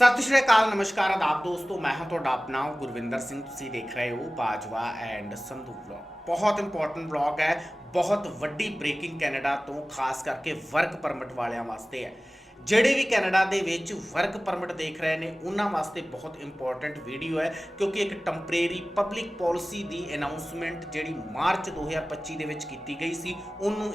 ਸਤਿ ਸ਼੍ਰੀ ਅਕਾਲ, ਨਮਸਕਾਰ, ਆਦਾਬ ਦੋਸਤੋ, ਮੈਂ ਹਾਂ ਤੁਹਾਡਾ ਆਪਣਾ ਗੁਰਵਿੰਦਰ ਸਿੰਘ, ਤੁਸੀਂ ਦੇਖ ਰਹੇ ਹੋ ਬਾਜਵਾ ਐਂਡ ਸੰਧੂ ਵਲੌਗ ਬਹੁਤ ਇੰਪੋਰਟੈਂਟ ਵਲੌਗ ਹੈ, ਬਹੁਤ ਵੱਡੀ ਬ੍ਰੇਕਿੰਗ ਕੈਨੇਡਾ ਤੋਂ, ਖਾਸ ਕਰਕੇ ਵਰਕ ਪਰਮਿਟ ਵਾਲਿਆਂ ਵਾਸਤੇ ਹੈ। ਜਿਹੜੇ ਵੀ ਕੈਨੇਡਾ ਦੇ ਵਿੱਚ ਵਰਕ ਪਰਮਿਟ ਦੇਖ ਰਹੇ ਨੇ, ਉਹਨਾਂ ਵਾਸਤੇ ਬਹੁਤ ਇੰਪੋਰਟੈਂਟ ਵੀਡੀਓ ਹੈ, ਕਿਉਂਕਿ ਇੱਕ ਟੈਂਪਰੇਰੀ ਪਬਲਿਕ ਪਾਲਿਸੀ ਦੀ ਅਨਾਉਂਸਮੈਂਟ ਜਿਹੜੀ ਮਾਰਚ 2025 ਦੇ ਵਿੱਚ ਕੀਤੀ ਗਈ ਸੀ, ਉਹਨੂੰ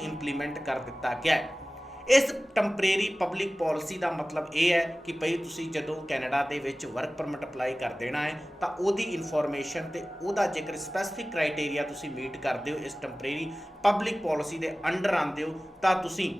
ਇੰਪਲੀਮੈਂਟ ਕਰ ਦਿੱਤਾ ਗਿਆ ਹੈ। ਇਸ ਟੈਂਪਰੇਰੀ ਪਬਲਿਕ ਪਾਲਿਸੀ ਦਾ ਮਤਲਬ ਇਹ ਹੈ ਕਿ ਭਈ ਤੁਸੀਂ ਜਦੋਂ ਕੈਨੇਡਾ ਦੇ ਵਿੱਚ ਵਰਕ ਪਰਮਿਟ ਅਪਲਾਈ ਕਰ ਦੇਣਾ ਹੈ, ਤਾਂ ਉਹਦੀ ਇਨਫੋਰਮੇਸ਼ਨ ਤੇ ਉਹਦਾ ਜੇਕਰ ਸਪੈਸੀਫਿਕ ਕ੍ਰਾਈਟੇਰੀਆ ਤੁਸੀਂ ਮੀਟ ਕਰਦੇ ਹੋ ਇਸ ਟੈਂਪਰੇਰੀ ਪਬਲਿਕ ਪਾਲਿਸੀ ਦੇ ਅੰਡਰ ਆਉਂਦੇ ਹੋ, ਤਾਂ ਤੁਸੀਂ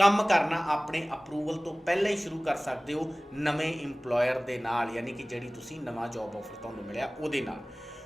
ਕੰਮ ਕਰਨਾ ਆਪਣੇ ਅਪਰੂਵਲ ਤੋਂ ਪਹਿਲਾਂ ਹੀ ਸ਼ੁਰੂ ਕਰ ਸਕਦੇ ਹੋ ਨਵੇਂ EMPLOYER ਦੇ ਨਾਲ, ਯਾਨੀ ਕਿ ਜਿਹੜੀ ਤੁਸੀਂ ਨਵਾਂ ਜੌਬ ਆਫਰ ਤੁਹਾਨੂੰ ਮਿਲਿਆ ਉਹਦੇ ਨਾਲ।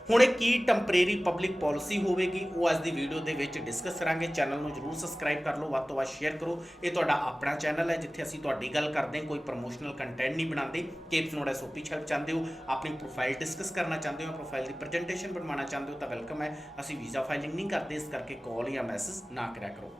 ਹੁਣ ਇਹ ਕੀ ਟੈਂਪਰੇਰੀ ਪਬਲਿਕ ਪਾਲਿਸੀ ਹੋਵੇਗੀ, ਉਹ ਅੱਜ ਦੀ ਵੀਡੀਓ ਦੇ ਵਿੱਚ ਡਿਸਕਸ ਕਰਾਂਗੇ। ਚੈਨਲ ਨੂੰ ਜਰੂਰ ਸਬਸਕ੍ਰਾਈਬ ਕਰ ਲਓ, ਵੱਧ ਤੋਂ ਵੱਧ ਸ਼ੇਅਰ ਕਰੋ। ਇਹ ਤੁਹਾਡਾ ਆਪਣਾ ਚੈਨਲ ਹੈ, ਜਿੱਥੇ ਅਸੀਂ ਤੁਹਾਡੀ ਗੱਲ ਕਰਦੇ ਹਾਂ, ਕੋਈ ਪ੍ਰੋਮੋਸ਼ਨਲ ਕੰਟੈਂਟ ਨਹੀਂ ਬਣਾਉਂਦੇ। ਕੇਪਸ ਨੋਟ ਐਸਓਪੀ ਹੈਲਪ ਚਾਹੁੰਦੇ ਹੋ, ਆਪਣੀ ਪ੍ਰੋਫਾਈਲ ਡਿਸਕਸ ਕਰਨਾ ਚਾਹੁੰਦੇ ਹੋ ਪ੍ਰੋਫਾਈਲ ਦੀ ਪ੍ਰੈਜੈਂਟੇਸ਼ਨ ਬਣਵਾਉਣਾ ਚਾਹੁੰਦੇ ਹੋ, ਤਾਂ ਵੈਲਕਮ ਹੈ। ਅਸੀਂ ਵੀਜ਼ਾ ਫਾਈਲਿੰਗ ਨਹੀਂ ਕਰਦੇ, ਇਸ ਕਰਕੇ ਕਾਲ ਜਾਂ ਮੈਸੇਜ ਨਾ ਕਰਿਆ ਕਰੋ।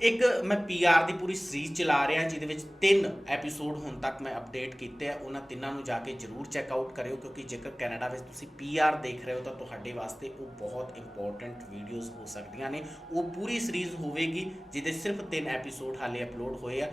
ਇੱਕ ਮੈਂ ਪੀਆਰ ਦੀ ਪੂਰੀ ਸੀਰੀਜ਼ ਚਲਾ ਰਿਹਾ, ਜਿਹਦੇ ਵਿੱਚ ਤਿੰਨ ਐਪੀਸੋਡ ਹੁਣ ਤੱਕ ਮੈਂ ਅਪਡੇਟ ਕੀਤੇ ਆ, ਉਹਨਾਂ ਤਿੰਨਾਂ ਨੂੰ ਜਾ ਕੇ ਜਰੂਰ ਚੈੱਕ ਆਊਟ ਕਰਿਓ, ਕਿਉਂਕਿ ਜੇਕਰ ਕੈਨੇਡਾ ਵਿੱਚ ਤੁਸੀਂ ਪੀਆਰ ਦੇਖ ਰਹੇ ਹੋ, ਤਾਂ ਤੁਹਾਡੇ ਵਾਸਤੇ ਉਹ ਬਹੁਤ ਇੰਪੋਰਟੈਂਟ ਵੀਡੀਓਜ਼ ਹੋ ਸਕਦੀਆਂ ਨੇ। ਉਹ ਪੂਰੀ ਸੀਰੀਜ਼ ਹੋਵੇਗੀ, ਜਿਹਦੇ ਸਿਰਫ ਤਿੰਨ ਐਪੀਸੋਡ ਹਾਲੇ ਅਪਲੋਡ ਹੋਏ ਆ।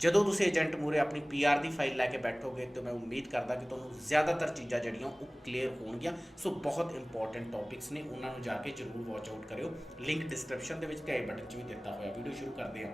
ਜਦੋਂ ਤੁਸੀਂ ਏਜੰਟ ਮੂਰੇ ਆਪਣੀ ਪੀਆਰ ਦੀ ਫਾਈਲ ਲੈ ਕੇ ਬੈਠੋਗੇ, ਤਾਂ ਮੈਂ ਉਮੀਦ ਕਰਦਾ ਕਿ ਤੁਹਾਨੂੰ ਜ਼ਿਆਦਾਤਰ ਚੀਜ਼ਾਂ ਜਿਹੜੀਆਂ ਉਹ ਕਲੀਅਰ ਹੋਣਗੀਆਂ। ਸੋ ਬਹੁਤ ਇੰਪੋਰਟੈਂਟ ਟੌਪਿਕਸ ਨੇ, ਉਹਨਾਂ ਨੂੰ ਜਾ ਕੇ ਜਰੂਰ ਵਾਚ ਆਊਟ ਕਰਿਓ। ਲਿੰਕ ਡਿਸਕ੍ਰਿਪਸ਼ਨ ਦੇ ਵਿੱਚ ਤੇ ਆਈ ਬਟਨ 'ਚ ਵੀ ਦਿੱਤਾ ਹੋਇਆ ਵੀਡੀਓ ਸ਼ੁਰੂ ਕਰਦੇ ਹਾਂ।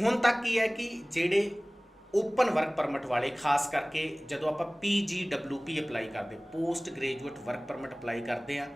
ਹੁਣ ਤੱਕ ਕੀ ਹੈ ਕਿ ਜਿਹੜੇ ਓਪਨ ਵਰਕ ਪਰਮਿਟ ਵਾਲੇ, ਖਾਸ ਕਰਕੇ ਜਦੋਂ ਆਪਾਂ PGWP ਅਪਲਾਈ ਕਰਦੇ post graduate work permit apply ਕਰਦੇ ਆ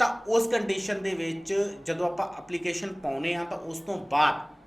ਤਾਂ ਉਸ ਕੰਡੀਸ਼ਨ ਦੇ ਵਿੱਚ ਜਦੋਂ ਆਪਾਂ ਐਪਲੀਕੇਸ਼ਨ ਪਾਉਨੇ ਆ ਤਾਂ ਉਸ ਤੋਂ ਬਾਅਦ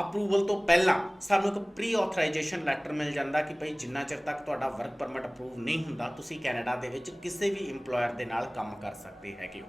ਅਪਰੂਵਲ ਤੋਂ ਪਹਿਲਾਂ ਸਾਨੂੰ ਇੱਕ ਪ੍ਰੀ ਆਥੋਰਾਈਜੇਸ਼ਨ ਲੈਟਰ ਮਿਲ ਜਾਂਦਾ ਕਿ ਭਈ ਜਿੰਨਾ ਚਿਰ ਤੱਕ ਤੁਹਾਡਾ ਵਰਕ ਪਰਮਿਟ ਅਪਰੂਵ ਨਹੀਂ ਹੁੰਦਾ, ਤੁਸੀਂ ਕੈਨੇਡਾ ਦੇ ਵਿੱਚ ਕਿਸੇ ਵੀ EMPLOYER ਦੇ ਨਾਲ ਕੰਮ ਕਰ ਸਕਦੇ ਹੈਗੇ ਹੋ।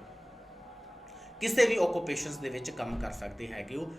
ਕਿਸੇ ਵੀ ਓਕੂਪੇਸ਼ਨਸ ਦੇ ਵਿੱਚ ਕੰਮ ਕਰ ਸਕਦੇ ਹੈਗੇ ਹੋ।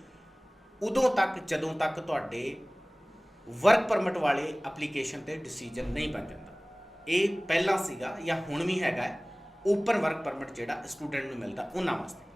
ਉਦੋਂ ਤੱਕ, ਜਦੋਂ ਤੱਕ ਤੁਹਾਡੇ ਵਰਕ ਪਰਮਿਟ ਵਾਲੇ ਐਪਲੀਕੇਸ਼ਨ ਤੇ ਡਿਸੀਜਨ ਨਹੀਂ ਬਣ ਜਾਂਦਾ। ਇਹ ਪਹਿਲਾਂ ਸੀਗਾ ਜਾਂ ਹੁਣ ਵੀ ਹੈਗਾ ਓਪਨ ਵਰਕ ਪਰਮਿਟ ਜਿਹੜਾ ਸਟੂਡੈਂਟ ਨੂੰ ਮਿਲਦਾ, ਉਹਨਾਂ ਵਾਸਤੇ।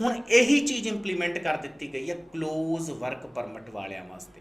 ਹੁਣ ਇਹੀ ਚੀਜ਼ ਇੰਪਲੀਮੈਂਟ ਕਰ ਦਿੱਤੀ ਗਈ ਹੈ ক্লোਜ਼ ਵਰਕ ਪਰਮਿਟ ਵਾਲਿਆਂ ਵਾਸਤੇ।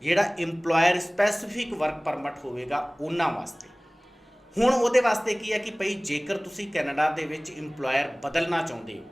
ਜਿਹੜਾ EMPLOYER ਸਪੈਸੀਫਿਕ ਵਰਕ ਪਰਮਿਟ ਹੋਵੇਗਾ ਉਹਨਾਂ ਵਾਸਤੇ। ਹੁਣ ਉਹਦੇ ਵਾਸਤੇ ਕੀ ਹੈ ਕਿ ਭਈ ਜੇਕਰ ਤੁਸੀਂ ਕੈਨੇਡਾ ਦੇ ਵਿੱਚ EMPLOYER ਬਦਲਣਾ ਚਾਹੁੰਦੇ ਹੋ,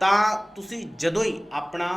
ਤਾਂ ਤੁਸੀਂ ਜਦੋਂ ਹੀ ਆਪਣਾ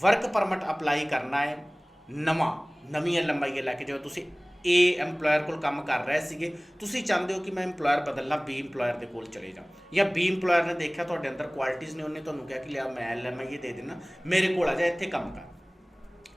ਵਰਕ ਪਰਮਿਟ ਅਪਲਾਈ ਕਰਨਾ ਹੈ, ਨਵਾਂ, ਨਵੀਂ ਲੰਬਾਈ ਲੈ ਕੇ ਜਦੋਂ ਤੁਸੀਂ ਏ EMPLOYER ਕੋਲ ਕੰਮ ਕਰ ਰਹੇ ਸੀਗੇ, ਤੁਸੀਂ ਚਾਹੁੰਦੇ ਹੋ ਕਿ ਮੈਂ EMPLOYER ਬਦਲਣਾ ਬੀ EMPLOYER ਦੇ ਕੋਲ ਚਲੇ ਜਾ ਜਾਂ ਬੀ EMPLOYER ਨੇ ਦੇਖਿਆ ਤੁਹਾਡੇ ਅੰਦਰ ਕੁਆਲਿਟੀਆਂ ਨੇ, ਉਹਨੇ ਤੁਹਾਨੂੰ ਕਿਹਾ ਕਿ ਲਿਆ ਮੈਂ ਐਲਐਮਆਈ ਦੇ ਦੇਣਾ ਮੇਰੇ ਕੋਲ ਆ ਜਾ, ਇੱਥੇ ਕੰਮ ਕਰ।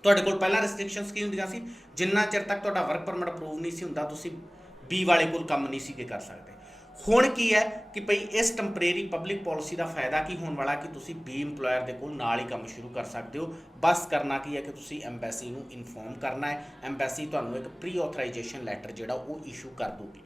ਤੁਹਾਡੇ ਕੋਲ ਪਹਿਲਾਂ ਰੈਸਟ੍ਰਿਕਸ਼ਨਸ ਕੀ ਹੁੰਦੀਆਂ ਸੀ? ਜਿੰਨਾ ਚਿਰ ਤੱਕ ਤੁਹਾਡਾ ਵਰਕ ਪਰਮਿਟ ਅਪਰੂਵ ਨਹੀਂ ਸੀ ਹੁੰਦਾ, ਤੁਸੀਂ ਬੀ ਵਾਲੇ ਕੋਲ ਕੰਮ ਨਹੀਂ ਸੀਗੇ ਕਰ ਸਕਦੇ। ਹੁਣ ਕੀ ਹੈ ਕਿ ਭਈ ਇਸ ਟੈਂਪਰੇਰੀ ਪਬਲਿਕ ਪਾਲਿਸੀ ਦਾ ਫਾਇਦਾ ਕੀ ਹੋਣ ਵਾਲਾ ਕਿ ਤੁਸੀਂ ਬੀ EMPLOYER ਦੇ ਕੋਲ ਨਾਲ ਹੀ ਕੰਮ ਸ਼ੁਰੂ ਕਰ ਸਕਦੇ ਹੋ? ਬਸ ਕਰਨਾ ਕੀ ਹੈ ਕਿ ਤੁਸੀਂ ਐਮਬੈਸੀ ਨੂੰ ਇਨਫੋਰਮ ਕਰਨਾ ਹੈ। ਐਮਬੈਸੀ ਤੁਹਾਨੂੰ ਇੱਕ ਪ੍ਰੀ ਆਥੋਰਾਈਜੇਸ਼ਨ ਲੈਟਰ ਜਿਹੜਾ ਉਹ ਇਸ਼ੂ ਕਰ ਦੂਗੀ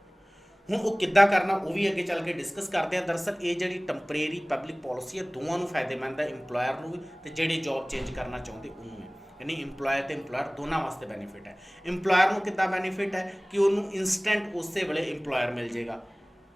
ਹੁਣ ਉਹ ਕਿੱਦਾਂ ਕਰਨਾ ਉਹ ਵੀ ਅੱਗੇ ਚੱਲ ਕੇ ਡਿਸਕਸ ਕਰਦੇ ਆ ਦਰਅਸਲ ਇਹ ਜਿਹੜੀ ਟੈਂਪਰੇਰੀ ਪਬਲਿਕ ਪਾਲਿਸੀ ਹੈ, ਦੋਵਾਂ ਨੂੰ ਫਾਇਦੇਮੰਦ ਹੈ, EMPLOYER ਨੂੰ ਵੀ ਤੇ ਜਿਹੜੇ ਜੌਬ ਚੇਂਜ ਕਰਨਾ ਚਾਹੁੰਦੇ ਉਹਨੂੰ ਵੀ। ਯਾਨੀ EMPLOYER ਤੇ EMPLOYER ਦੋਨਾਂ ਵਾਸਤੇ ਬੈਨੀਫਿਟ ਹੈ। EMPLOYER ਨੂੰ ਕਿੱਦਾਂ ਬੈਨੀਫਿਟ ਹੈ? ਕਿ ਉਹਨੂੰ ਇਨਸਟੈਂਟ ਉਸੇ ਵੇਲੇ EMPLOYER ਮਿਲ ਜਾਏਗਾ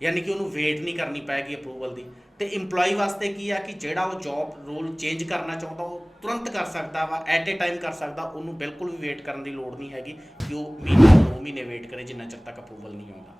ਯਾਨੀ ਕਿ ਉਹਨੂੰ ਵੇਟ ਨਹੀਂ ਕਰਨੀ ਪੈਗੀ ਅਪਰੂਵਲ ਦੀ। ਤੇ EMPLOYEE ਵਾਸਤੇ ਕੀ ਆ ਕਿ ਜਿਹੜਾ ਉਹ ਜੌਬ ਰੋਲ ਚੇਂਜ ਕਰਨਾ ਚਾਹੁੰਦਾ, ਉਹ ਤੁਰੰਤ ਕਰ ਸਕਦਾ ਵਾ ਐਟ ਏ ਟਾਈਮ ਕਰ ਸਕਦਾ, ਉਹਨੂੰ ਬਿਲਕੁਲ ਵੀ ਵੇਟ ਕਰਨ ਦੀ ਲੋੜ ਨਹੀਂ ਹੈਗੀ ਕਿ ਉਹ ਮਹੀਨਾ, ਦੋ ਮਹੀਨੇ ਵੇਟ ਕਰੇ, ਜਿੰਨਾ ਚਿਰ ਤੱਕ ਅਪਰੂਵਲ ਨਹੀਂ ਆਉਂਦਾ।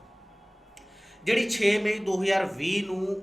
ਜਿਹੜੀ 6 ਮਈ 2020 ਨੂੰ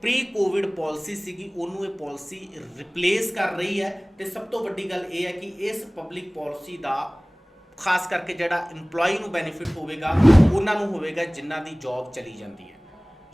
ਪ੍ਰੀ ਕੋਵਿਡ ਪਾਲਿਸੀ ਸੀਗੀ, ਉਹਨੂੰ ਇਹ ਪਾਲਿਸੀ ਰਿਪਲੇਸ ਕਰ ਰਹੀ ਹੈ। ਤੇ ਸਭ ਤੋਂ ਵੱਡੀ ਗੱਲ ਇਹ ਹੈ ਕਿ ਇਸ ਪਬਲਿਕ ਪਾਲਿਸੀ ਦਾ ਖਾਸ ਕਰਕੇ ਜਿਹੜਾ EMPLOYEE ਨੂੰ ਬੈਨੀਫਿਟ ਹੋਵੇਗਾ, ਉਹਨਾਂ ਨੂੰ ਹੋਵੇਗਾ ਜਿਨ੍ਹਾਂ ਦੀ ਜੌਬ ਚਲੀ ਜਾਂਦੀ ਹੈ।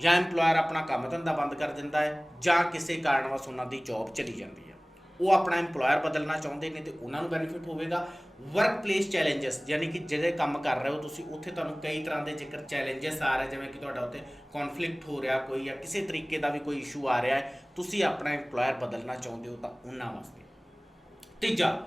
ਜਾਂ EMPLOYER ਆਪਣਾ ਕੰਮ ਧੰਦਾ ਬੰਦ ਕਰ ਦਿੰਦਾ ਹੈ, ਜਾਂ ਕਿਸੇ ਕਾਰਨ ਕਾਰਨਵਸ ਉਹਨਾਂ ਦੀ ਜੌਬ ਚਲੀ ਜਾਂਦੀ ਹੈ। ਉਹ ਆਪਣਾ EMPLOYER ਬਦਲਣਾ ਚਾਹੁੰਦੇ ਨੇ ਤੇ ਉਹਨਾਂ ਨੂੰ ਬੈਨੀਫਿਟ ਹੋਵੇਗਾ। ਵਰਕ ਪਲੇਸ ਚੈਲੰਜਸ ਯਾਨੀ ਕਿ ਜਿਹੜੇ ਕੰਮ ਕਰ ਰਹੇ ਹੋ ਤੁਸੀਂ, ਉੱਥੇ ਤੁਹਾਨੂੰ ਕਈ ਤਰ੍ਹਾਂ ਦੇ ਜੇਕਰ ਚੈਲੰਜਸ ਆ ਰਹੇ ਜਿਵੇਂ ਕਿ ਤੁਹਾਡਾ ਉੱਥੇ ਕਨਫਲਿਕਟ ਹੋ ਰਿਹਾ ਕੋਈ ਜਾਂ ਕਿਸੇ ਤਰੀਕੇ ਦਾ ਵੀ ਕੋਈ ਇਸ਼ੂ ਆ ਰਿਹਾ ਹੈ, ਤੁਸੀਂ ਆਪਣਾ EMPLOYER ਬਦਲਣਾ ਚਾਹੁੰਦੇ ਹੋ ਤਾਂ ਉਹਨਾਂ ਵਾਸਤੇ। ਤੀਜਾ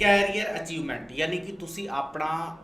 ਕੈਰੀਅਰ ਅਚੀਵਮੈਂਟ ਯਾਨੀ ਕਿ ਤੁਸੀਂ ਆਪਣਾ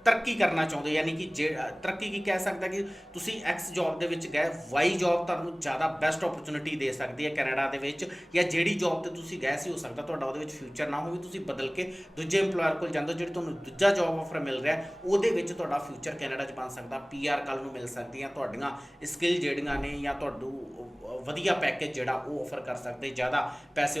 ਤਰੱਕੀ ਕਰਨਾ ਚਾਹੁੰਦੇ ਯਾਨੀ ਕਿ ਜੇ ਤਰੱਕੀ ਕੀ ਕਹਿ ਸਕਦਾ ਕਿ ਤੁਸੀਂ ਐਕਸ ਜੌਬ ਦੇ ਵਿੱਚ ਗਏ ਵਾਈ ਜੌਬ ਤੁਹਾਨੂੰ ਜ਼ਿਆਦਾ ਬੈਸਟ ਓਪਰਚੁਨਿਟੀ ਦੇ ਸਕਦੀ ਹੈ ਕੈਨੇਡਾ ਦੇ ਵਿੱਚ, ਜਾਂ ਜਿਹੜੀ ਜੌਬ ਤੇ ਤੁਸੀਂ ਗਏ ਸੀ, ਹੋ ਸਕਦਾ ਤੁਹਾਡਾ ਉਹਦੇ ਵਿੱਚ ਫਿਊਚਰ ਨਾ ਹੋਵੇ, ਤੁਸੀਂ ਬਦਲ ਕੇ ਦੂਜੇ EMPLOYER ਕੋਲ ਜਾਂਦੇ ਹੋ, ਜਿਹੜੀ ਤੁਹਾਨੂੰ ਦੂਜਾ ਜੌਬ ਆਫਰ ਮਿਲ ਰਿਹਾ, ਉਹਦੇ ਵਿੱਚ ਤੁਹਾਡਾ ਫਿਊਚਰ ਕੈਨੇਡਾ 'ਚ ਬਣ ਸਕਦਾ ਪੀਆਰ ਕੱਲ ਨੂੰ ਮਿਲ ਸਕਦੀ ਹੈ, ਤੁਹਾਡੀਆਂ ਸਕਿੱਲ ਜਿਹੜੀਆਂ ਨੇ, ਜਾਂ ਤੁਹਾਨੂੰ ਵਧੀਆ ਪੈਕੇਜ ਜਿਹੜਾ ਉਹ ਆਫਰ ਕਰ ਸਕਦੇ, ਜ਼ਿਆਦਾ ਪੈਸੇ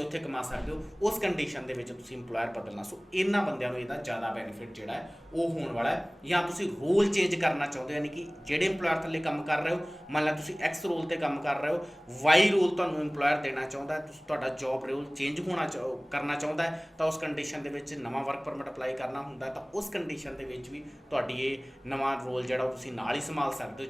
ਉੱਥੇ ਕਮਾ ਸਕਦੇ ਹੋ, ਉਸ ਕੰਡੀਸ਼ਨ ਦੇ ਵਿੱਚ ਤੁਸੀਂ EMPLOYER ਬਦਲਣਾ। ਸੋ ਇਹਨਾਂ ਬੰਦਿਆਂ ਨੂੰ ਇਹਦਾ ਜ਼ਿਆਦਾ ਬੈਨੀਫਿਟ ਜਿਹੜਾ ਹੈ, ਉਹ ਹੋਣ ਵਾਲਾ ਜਾਂ ਤੁਸੀਂ ਰੋਲ ਚੇਂਜ ਕਰਨਾ ਚਾਹੁੰਦੇ ਹੋ, ਯਾਨੀ ਕਿ ਜਿਹੜੇ EMPLOYER ਥੱਲੇ ਕੰਮ ਕਰ ਰਹੇ ਹੋ, ਮੰਨ ਲਾ ਤੁਸੀਂ X ਰੋਲ ਤੇ ਕੰਮ ਕਰ ਰਹੇ ਹੋ, Y ਰੋਲ ਤੁਹਾਨੂੰ EMPLOYER ਦੇਣਾ ਚਾਹੁੰਦਾ ਤੁਸੀਂ ਤੁਹਾਡਾ ਜੌਬ ਰੋਲ ਚੇਂਜ ਹੋਣਾ ਚਾਹ- ਕਰਨਾ ਚਾਹੁੰਦਾ ਤਾਂ ਉਸ ਕੰਡੀਸ਼ਨ ਦੇ ਵਿੱਚ ਨਵਾਂ ਵਰਕ ਪਰਮਿਟ ਅਪਲਾਈ ਕਰਨਾ ਹੁੰਦਾ ਤਾਂ ਉਸ ਕੰਡੀਸ਼ਨ ਦੇ ਵਿੱਚ ਵੀ ਤੁਹਾਡੀ ਇਹ ਨਵਾਂ ਰੋਲ ਜਿਹੜਾ ਉਹ ਤੁਸੀਂ ਨਾਲ ਹੀ ਸੰਭਾਲ ਸਕਦੇ ਹੋ,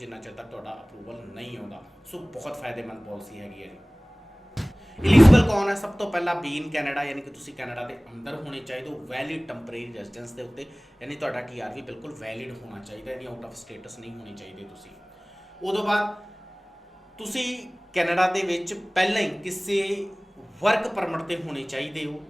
ਜਿੰਨਾ ਚਿਰ ਤੱਕ ਤੁਹਾਡਾ ਅਪਰੂਵਲ ਨਹੀਂ ਆਉਂਦਾ। ਸੋ ਬਹੁਤ ਫਾਇਦੇਮੰਦ ਪਾਲਿਸੀ ਹੈਗੀ ਹੈ ਜੀ। ਇਲੀਜੀਬਲ ਕੌਣ ਹੈ? ਸਭ ਤੋਂ ਪਹਿਲਾਂ ਬੀਨ ਕੈਨੇਡਾ, ਯਾਨੀ ਕਿ ਤੁਸੀਂ ਕੈਨੇਡਾ ਦੇ ਅੰਦਰ ਹੋਣੇ ਚਾਹੀਦੇ ਹੋ। ਵੈਲਿਡ ਟੈਂਪਰੇਰੀ ਰੈਜ਼ੀਡੈਂਸ ਦੇ ਉੱਤੇ, ਯਾਨੀ ਤੁਹਾਡਾ ਟੀਆਰ ਵੀ ਬਿਲਕੁਲ ਵੈਲਿਡ ਹੋਣਾ ਚਾਹੀਦਾ, ਯਾਨੀ ਆਊਟ ਆਫ ਸਟੇਟਸ ਨਹੀਂ ਹੋਣੀ ਚਾਹੀਦੀ ਤੁਸੀਂ। ਉਦੋਂ ਬਾਅਦ ਤੁਸੀਂ ਕੈਨੇਡਾ ਦੇ ਵਿੱਚ ਪਹਿਲਾਂ ਹੀ ਕਿਸੇ ਵਰਕ ਪਰਮਿਟ ਤੇ ਹੋਣੇ ਚਾਹੀਦੇ ਹੋ।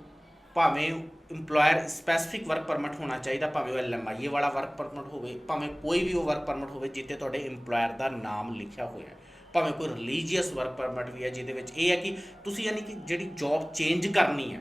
ਭਾਵੇਂ EMPLOYER ਸਪੈਸੀਫਿਕ ਵਰਕ ਪਰਮਿਟ ਹੋਣਾ ਚਾਹੀਦਾ, ਭਾਵੇਂ ਉਹ LMIA ਵਾਲਾ ਵਰਕ ਪਰਮਿਟ ਹੋਵੇ, ਭਾਵੇਂ ਕੋਈ ਵੀ ਉਹ ਵਰਕ ਪਰਮਿਟ ਹੋਵੇ ਜਿੱਤੇ ਤੁਹਾਡੇ EMPLOYER ਦਾ ਨਾਮ ਲਿਖਿਆ ਹੋਇਆ ਹੈ। ਭਾਵੇਂ ਕੋਈ ਰਿਲੀਜੀਅਸ ਵਰਕ ਪਰਮਿਟ ਵੀ ਹੈ, ਜਿਹਦੇ ਵਿੱਚ ਇਹ ਹੈ ਕਿ ਤੁਸੀਂ ਯਾਨੀ ਕਿ ਜਿਹੜੀ ਜੌਬ ਚੇਂਜ ਕਰਨੀ ਹੈ,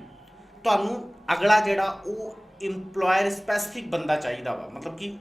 ਤੁਹਾਨੂੰ ਅਗਲਾ ਜਿਹੜਾ ਉਹ EMPLOYER ਸਪੈਸੀਫਿਕ ਬੰਦਾ ਚਾਹੀਦਾ ਵਾ, ਮਤਲਬ ਕਿ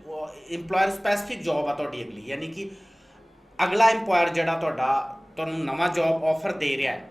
EMPLOYER ਸਪੈਸੀਫਿਕ ਜੌਬ ਆ ਤੁਹਾਡੀ ਅਗਲੀ, ਯਾਨੀ ਕਿ ਅਗਲਾ EMPLOYER ਜਿਹੜਾ ਤੁਹਾਡਾ ਤੁਹਾਨੂੰ ਨਵਾਂ ਜੌਬ ਆਫਰ ਦੇ ਰਿਹਾ ਹੈ,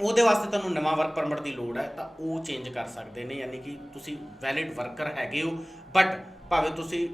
ਉਹਦੇ ਵਾਸਤੇ ਤੁਹਾਨੂੰ ਨਵਾਂ ਵਰਕ ਪਰਮਿਟ ਦੀ ਲੋੜ ਹੈ, ਤਾਂ ਉਹ ਚੇਂਜ ਕਰ ਸਕਦੇ ਨੇ, ਯਾਨੀ ਕਿ ਤੁਸੀਂ ਵੈਲਿਡ ਵਰਕਰ ਹੈਗੇ ਹੋ ਬਟ ਭਾਵੇਂ ਤੁਸੀਂ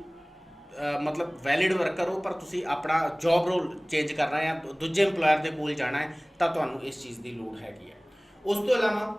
ਮਤਲਬ ਵੈਲਿਡ ਵਰਕਰ ਹੋ ਪਰ ਤੁਸੀਂ ਆਪਣਾ ਜੌਬ ਰੋਲ ਚੇਂਜ ਕਰਨਾ ਹੈ ਜਾਂ ਦੂਜੇ EMPLOYER ਦੇ ਕੋਲ ਜਾਣਾ ਹੈ, ਤਾਂ ਤੁਹਾਨੂੰ ਇਸ ਚੀਜ਼ ਦੀ ਲੋੜ ਹੈਗੀ ਹੈ। ਉਸ ਤੋਂ ਇਲਾਵਾ,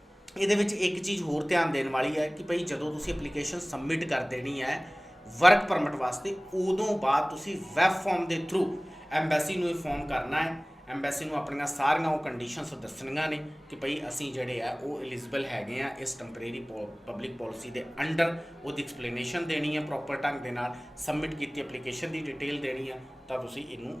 ਇਹਦੇ ਵਿੱਚ ਇੱਕ ਚੀਜ਼ ਹੋਰ ਧਿਆਨ ਦੇਣ ਵਾਲੀ ਹੈ ਕਿ ਭਈ ਜਦੋਂ ਤੁਸੀਂ ਐਪਲੀਕੇਸ਼ਨ ਸਬਮਿਟ ਕਰ ਦੇਣੀ ਹੈ ਵਰਕ ਪਰਮਿਟ ਵਾਸਤੇ, ਉਦੋਂ ਬਾਅਦ ਤੁਸੀਂ ਵੈਬ ਫਾਰਮ ਦੇ ਥਰੂ ਐਮਬੈਸੀ ਨੂੰ ਇਨਫੋਰਮ ਕਰਨਾ ਹੈ ਐਮਬੈਸੀ ਨੂੰ ਆਪਣੀਆਂ ਸਾਰੀਆਂ ਉਹ ਕੰਡੀਸ਼ਨਸ ਦੱਸਣੀਆਂ ਨੇ ਕਿ ਭਈ ਅਸੀਂ ਜਿਹੜੇ ਆ, ਉਹ ਐਲੀਜੀਬਲ ਹੈਗੇ ਆ ਇਸ ਟੈਂਪਰੇਰੀ ਪਬਲਿਕ ਪਾਲਿਸੀ ਦੇ ਅੰਡਰ ਉਹਦੀ ਐਕਸਪਲੇਨੇਸ਼ਨ ਦੇਣੀ ਹੈ ਪ੍ਰੋਪਰ ਢੰਗ ਦੇ ਨਾਲ ਸਬਮਿਟ ਕੀਤੀ ਐਪਲੀਕੇਸ਼ਨ ਦੀ ਡਿਟੇਲ ਦੇਣੀ ਹੈ ਤਾਂ ਤੁਸੀਂ ਇਹਨੂੰ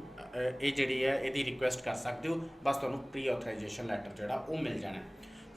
ਇਹ ਜਿਹੜੀ ਹੈ ਇਹਦੀ ਰਿਕੁਐਸਟ ਕਰ ਸਕਦੇ ਹੋ, ਬਸ ਤੁਹਾਨੂੰ ਪ੍ਰੀ ਆਥੋਰਾਈਜੇਸ਼ਨ ਲੈਟਰ ਜਿਹੜਾ ਉਹ ਮਿਲ ਜਾਣਾ।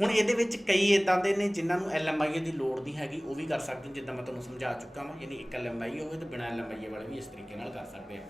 ਹੁਣ ਇਹਦੇ ਵਿੱਚ ਕਈ ਇਦਾਂ ਦੇ ਨੇ ਜਿਨ੍ਹਾਂ ਨੂੰ ਐਲਐਮਆਈਏ ਦੀ ਲੋੜ ਨਹੀਂ ਹੈਗੀ, ਉਹ ਵੀ ਕਰ ਸਕਦੇ ਹੋ, ਜਿੱਦਾਂ ਮੈਂ ਤੁਹਾਨੂੰ ਸਮਝਾ ਚੁੱਕਾ ਹਾਂ ਯਾਨੀ ਇੱਕ ਐਲਐਮਆਈਏ ਹੋਵੇ ਤੇ ਬਿਨਾਂ ਐਲਐਮਆਈਏ ਵਾਲੇ ਵੀ ਇਸ ਤਰੀਕੇ ਨਾਲ ਕਰ ਸਕਦੇ ਆ।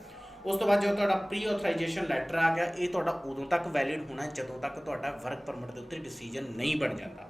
ਉਸ ਤੋਂ ਬਾਅਦ ਜਦੋਂ ਤੁਹਾਡਾ ਪ੍ਰੀ ਆਥੋਰਾਈਜੇਸ਼ਨ ਲੈਟਰ ਆ ਗਿਆ, ਇਹ ਤੁਹਾਡਾ ਉਦੋਂ ਤੱਕ ਵੈਲਿਡ ਹੋਣਾ ਜਦੋਂ ਤੱਕ ਤੁਹਾਡਾ ਵਰਕ ਪਰਮਿਟ ਦੇ ਉੱਤੇ ਡਿਸੀਜਨ ਨਹੀਂ ਬਣ ਜਾਂਦਾ।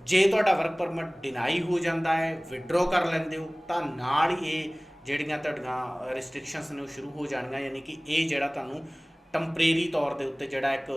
ਜੇ ਤੁਹਾਡਾ ਵਰਕ ਪਰਮਿਟ ਡਿਨਾਈ ਹੋ ਜਾਂਦਾ ਹੈ ਵਿਡਰੋ ਕਰ ਲੈਂਦੇ ਹੋ, ਤਾਂ ਨਾਲ ਹੀ ਇਹ ਜਿਹੜੀਆਂ ਤੁਹਾਡੀਆਂ ਰੈਸਟ੍ਰਿਕਸ਼ਨਸ ਨੇ ਉਹ ਸ਼ੁਰੂ ਹੋ ਜਾਣਗੀਆਂ, ਯਾਨੀ ਕਿ ਇਹ ਜਿਹੜਾ ਤੁਹਾਨੂੰ ਟੈਂਪਰੇਰੀ ਤੌਰ ਦੇ ਉੱਤੇ ਜਿਹੜਾ ਇੱਕ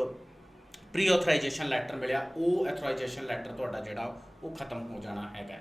ਪ੍ਰੀ ਆਥੋਰਾਈਜੇਸ਼ਨ ਲੈਟਰ ਮਿਲਿਆ, ਉਹ ਆਥੋਰਾਈਜੇਸ਼ਨ ਲੈਟਰ ਤੁਹਾਡਾ ਜਿਹੜਾ, ਉਹ ਖਤਮ ਹੋ ਜਾਣਾ ਹੈਗਾ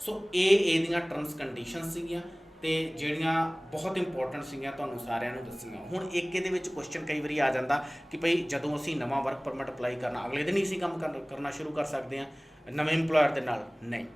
ਸੋ ਇਹ, ਇਹਦੀਆਂ ਟਰਮਸ ਕੰਡੀਸ਼ਨਸ ਸੀਗੀਆਂ। ਤੇ ਜਿਹੜੀਆਂ ਬਹੁਤ ਇੰਪੋਰਟੈਂਟ ਸੀਗੀਆਂ ਤੁਹਾਨੂੰ ਸਾਰਿਆਂ ਨੂੰ ਦੱਸੀਆਂ। ਹੁਣ ਇੱਕ ਇਹਦੇ ਵਿੱਚ ਕੁਐਸਚਨ ਕਈ ਵਾਰੀ ਆ ਜਾਂਦਾ ਕਿ ਭਈ ਜਦੋਂ ਅਸੀਂ ਨਵਾਂ ਵਰਕ ਪਰਮਿਟ ਅਪਲਾਈ ਕਰਨਾ, ਅਗਲੇ ਦਿਨ ਹੀ ਅਸੀਂ ਕੰਮ ਕਰ- ਕਰਨਾ ਸ਼ੁਰੂ ਕਰ ਸਕਦੇ ਹਾਂ, ਨਵੇਂ EMPLOYER ਦੇ ਨਾਲ। ਨਹੀਂ।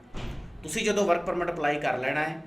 ਤੁਸੀਂ ਜਦੋਂ ਵਰਕ ਪਰਮਿਟ ਅਪਲਾਈ ਕਰ ਲੈਣਾ ਹੈ,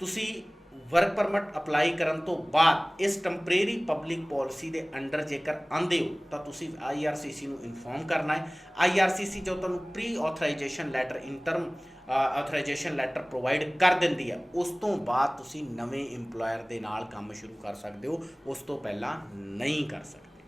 ਤੁਸੀਂ ਵਰਕ ਪਰਮਿਟ ਅਪਲਾਈ ਕਰਨ ਤੋਂ ਬਾਅਦ ਇਸ ਟੈਂਪਰੇਰੀ ਪਬਲਿਕ ਪਾਲਿਸੀ ਦੇ ਅੰਡਰ ਜੇਕਰ ਆਂਦੇ ਹੋ, ਤਾਂ ਤੁਸੀਂ IRCC ਨੂੰ ਇਨਫੋਰਮ ਕਰਨਾ ਹੈ। IRCC ਜੋ ਤੁਹਾਨੂੰ pre authorization letter interim authorization letter provide ਕਰ ਦਿੰਦੀ ਹੈ, ਉਸ ਤੋਂ ਬਾਅਦ ਤੁਸੀਂ ਨਵੇਂ EMPLOYER ਦੇ ਨਾਲ ਕੰਮ ਸ਼ੁਰੂ ਕਰ ਸਕਦੇ ਹੋ, ਉਸ ਤੋਂ ਪਹਿਲਾਂ ਨਹੀਂ ਕਰ ਸਕਦੇ।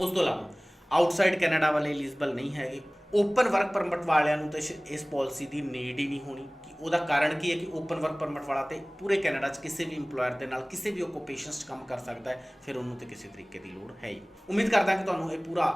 ਉਸ ਤੋਂ ਇਲਾਵਾ ਆਊਟਸਾਈਡ ਕੈਨੇਡਾ ਵਾਲੇ ਐਲੀਜੀਬਲ ਨਹੀਂ ਹੈਗੇ। ਓਪਨ ਵਰਕ ਪਰਮਿਟ ਵਾਲਿਆਂ ਨੂੰ ਤਾਂ ਸ਼- ਇਸ ਪਾਲਿਸੀ ਦੀ ਨੀਡ ਹੀ ਨਹੀਂ ਹੋਣੀ। ਉਹਦਾ ਕਾਰਨ ਕੀ ਹੈ ਕਿ ਓਪਨ ਵਰਕ ਪਰਮਿਟ ਵਾਲਾ ਤੇ ਪੂਰੇ ਕੈਨੇਡਾ 'ਚ ਕਿਸੇ ਵੀ EMPLOYER ਦੇ ਨਾਲ ਕਿਸੇ ਵੀ ਓਕੂਪੇਸ਼ਨਸ 'ਚ ਕੰਮ ਕਰ ਸਕਦਾ ਹੈ, ਫਿਰ ਉਹਨੂੰ ਤੇ ਕਿਸੇ ਤਰੀਕੇ ਦੀ ਲੋੜ ਹੈ ਹੀ। ਉਮੀਦ ਕਰਦਾ ਕਿ ਤੁਹਾਨੂੰ ਇਹ ਪੂਰਾ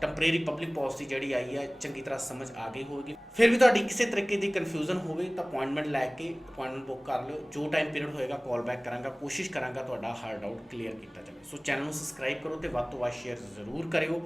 ਟੈਂਪਰੇਰੀ ਪਬਲਿਕ ਪਾਲਿਸੀ ਜਿਹੜੀ ਆਈ ਹੈ, ਚੰਗੀ ਤਰ੍ਹਾਂ ਸਮਝ ਆ ਗਈ ਹੋਵੇਗੀ। ਫਿਰ ਵੀ ਤੁਹਾਡੀ ਕਿਸੇ ਤਰੀਕੇ ਦੀ ਕਨਫਿਊਜ਼ਨ ਹੋਵੇ ਤਾਂ ਅਪਾਇੰਟਮੈਂਟ ਲੈ ਕੇ ਅਪਾਇੰਟਮੈਂਟ ਬੁੱਕ ਕਰ ਲਿਓ। ਜੋ ਟਾਈਮ ਪੀਰੀਅਡ ਹੋਏਗਾ ਕਾਲ ਬੈਕ ਕਰਾਂਗਾ, ਕੋਸ਼ਿਸ਼ ਕਰਾਂਗਾ ਤੁਹਾਡਾ ਹਰ ਡਾਊਟ ਕਲੀਅਰ ਕੀਤਾ ਜਾਵੇ। ਸੋ ਚੈਨਲ ਨੂੰ ਸਬਸਕ੍ਰਾਈਬ ਕਰੋ ਤੇ ਵੱਧ ਤੋਂ ਵੱਧ ਸ਼ੇਅਰ ਜ਼ਰੂਰ ਕਰਿਓ।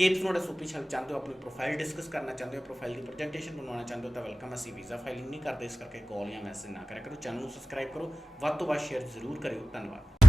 ਕੇਪਸ ਨੋਟ ਐਸਓਪੀ ਛਲ ਚਾਹੁੰਦੇ ਹੋ, ਆਪਣੀ ਪ੍ਰੋਫਾਈਲ ਡਿਸਕਸ ਕਰਨਾ ਚਾਹੁੰਦੇ ਹੋ ਪ੍ਰੋਫਾਈਲ ਦੀ ਪ੍ਰੈਜੈਂਟੇਸ਼ਨ ਬਣਾਉਣਾ ਚਾਹੁੰਦੇ ਹੋ, ਤਾਂ ਵੈਲਕਮ ਅਸੀਂ ਵੀਜ਼ਾ ਫਾਈਲਿੰਗ ਨਹੀਂ ਕਰਦੇ, ਇਸ ਕਰਕੇ ਕਾਲ ਜਾਂ ਮੈਸੇਜ ਨਾ ਕਰਿਆ ਕਰੋ ਚੈਨਲ ਨੂੰ ਸਬਸਕ੍ਰਾਈਬ ਕਰੋ, ਵੱਧ ਤੋਂ ਵੱਧ ਸ਼ੇਅਰ ਜ਼ਰੂਰ ਕਰਿਓ, ਧੰਨਵਾਦ।